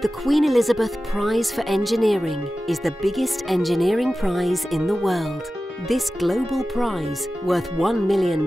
The Queen Elizabeth Prize for Engineering is the biggest engineering prize in the world. This global prize, worth £1 million,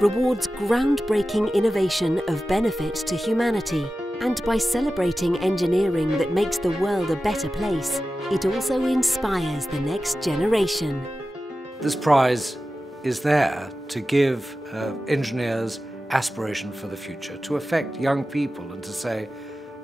rewards groundbreaking innovation of benefit to humanity. And by celebrating engineering that makes the world a better place, it also inspires the next generation. This prize is there to give uh, engineers aspiration for the future, to affect young people and to say,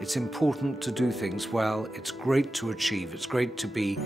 it's important to do things well, it's great to achieve, it's great to be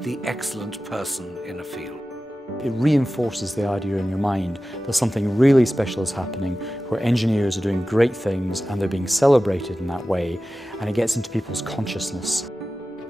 the excellent person in a field. It reinforces the idea in your mind that something really special is happening, where engineers are doing great things and they're being celebrated in that way, and it gets into people's consciousness.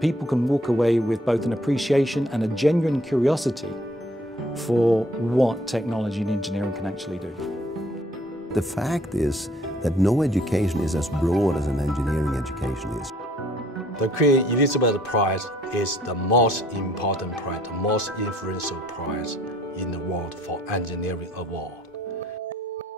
People can walk away with both an appreciation and a genuine curiosity for what technology and engineering can actually do. The fact is that no education is as broad as an engineering education is. The Queen Elizabeth Prize is the most important prize, the most influential prize in the world for engineering award.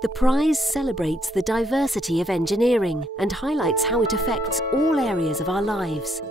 The prize celebrates the diversity of engineering and highlights how it affects all areas of our lives.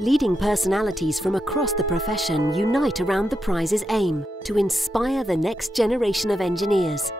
Leading personalities from across the profession unite around the prize's aim to inspire the next generation of engineers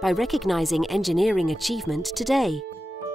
by recognising engineering achievement today.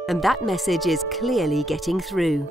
And that message is clearly getting through.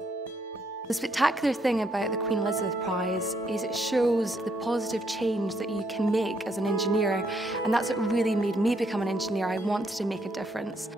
The spectacular thing about the Queen Elizabeth Prize is it shows the positive change that you can make as an engineer, and that's what really made me become an engineer. I wanted to make a difference.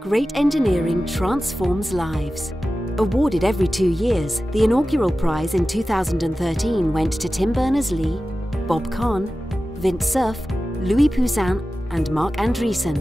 Great engineering transforms lives. Awarded every two years, the inaugural prize in 2013 went to Tim Berners-Lee, Bob Kahn, Vint Cerf, Louis Pouzin and Marc Andreessen,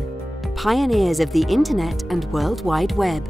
pioneers of the Internet and World Wide Web.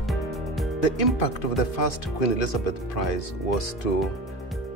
The impact of the first Queen Elizabeth Prize was to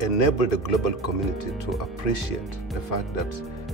enable the global community to appreciate the fact that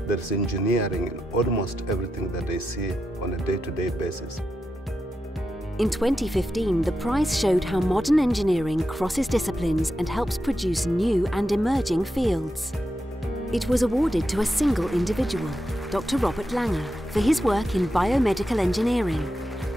there is engineering in almost everything that they see on a day-to-day -day basis. In 2015, the prize showed how modern engineering crosses disciplines and helps produce new and emerging fields. It was awarded to a single individual, Dr. Robert Langer, for his work in biomedical engineering,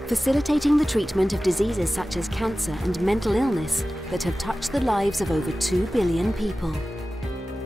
facilitating the treatment of diseases such as cancer and mental illness that have touched the lives of over 2 billion people.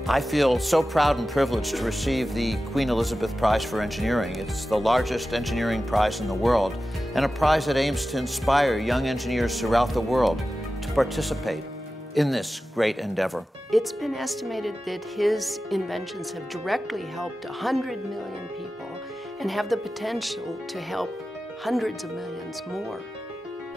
I feel so proud and privileged to receive the Queen Elizabeth Prize for Engineering. It's the largest engineering prize in the world and a prize that aims to inspire young engineers throughout the world to participate in this great endeavor. It's been estimated that his inventions have directly helped 100 million people and have the potential to help hundreds of millions more.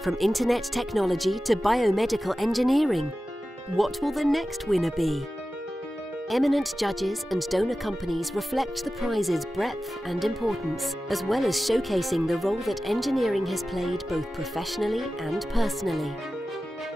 From internet technology to biomedical engineering, what will the next winner be? Eminent judges and donor companies reflect the prize's breadth and importance, as well as showcasing the role that engineering has played both professionally and personally.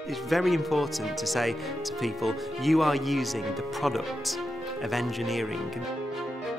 It's very important to say to people, you are using the product of engineering.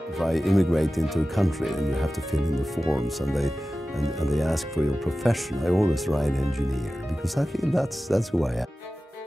If I immigrate into a country and you have to fill in the forms and they, and, and they ask for your profession, I always write engineer because I feel that's, that's who I am.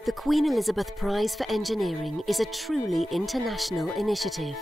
The Queen Elizabeth Prize for Engineering is a truly international initiative.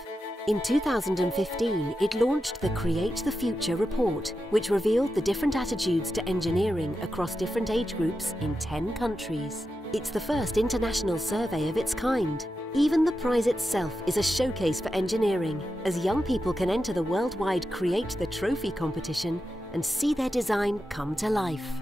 In 2015, it launched the Create the Future report, which revealed the different attitudes to engineering across different age groups in 10 countries. It's the first international survey of its kind. Even the prize itself is a showcase for engineering, as young people can enter the worldwide Create the Trophy competition and see their design come to life.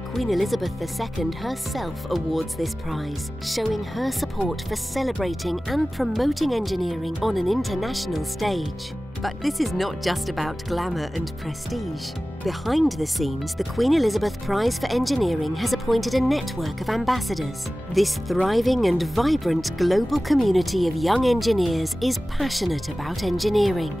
Queen Elizabeth II herself awards this prize, showing her support for celebrating and promoting engineering on an international stage. But this is not just about glamour and prestige. Behind the scenes, the Queen Elizabeth Prize for Engineering has appointed a network of ambassadors. This thriving and vibrant global community of young engineers is passionate about engineering.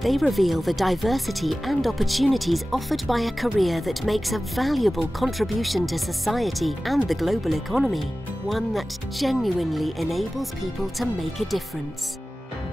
They reveal the diversity and opportunities offered by a career that makes a valuable contribution to society and the global economy, one that genuinely enables people to make a difference.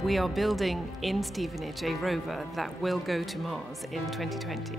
We are building in Stevenage a rover that will go to Mars in 2020.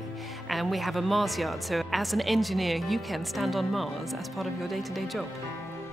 And we have a Mars yard, so as an engineer, you can stand on Mars as part of your day-to-day -day job.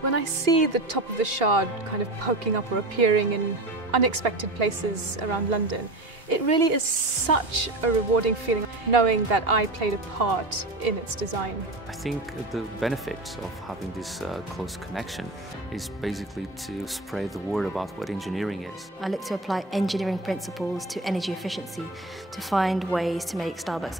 When I see the top of the shard kind of poking up or appearing in unexpected places around London. It really is such a rewarding feeling knowing that I played a part in its design. I think the benefit of having this uh, close connection is basically to spread the word about what engineering is. I look to apply engineering principles to energy efficiency to find ways to make Starbucks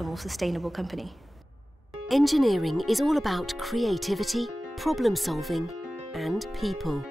a more sustainable company. Engineering is all about creativity, problem solving and people.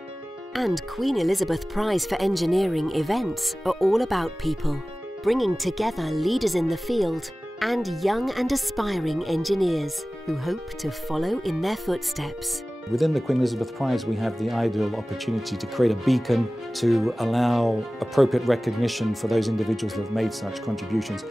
And Queen Elizabeth Prize for Engineering events are all about people bringing together leaders in the field and young and aspiring engineers who hope to follow in their footsteps. Within the Queen Elizabeth Prize, we have the ideal opportunity to create a beacon to allow appropriate recognition for those individuals that have made such contributions,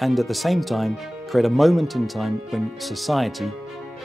and at the same time, create a moment in time when society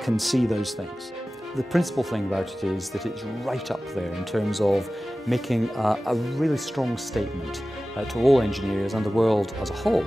can see those things. The principal thing about it is that it's right up there in terms of making a, a really strong statement uh, to all engineers and the world as a whole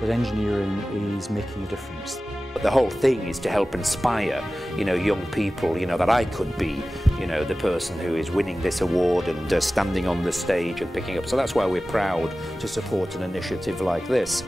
that engineering is making a difference. The whole thing is to help inspire, you know, young people, you know, that I could be, you know, the person who is winning this award and uh, standing on the stage and picking up. So that's why we're proud to support an initiative like this.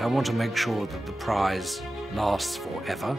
I want to make sure that the prize lasts forever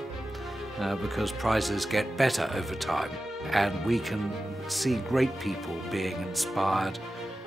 uh, because prizes get better over time and we can see great people being inspired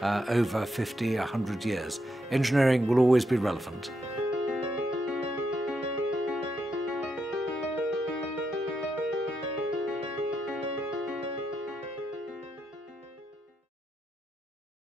uh, over 50, 100 years. Engineering will always be relevant.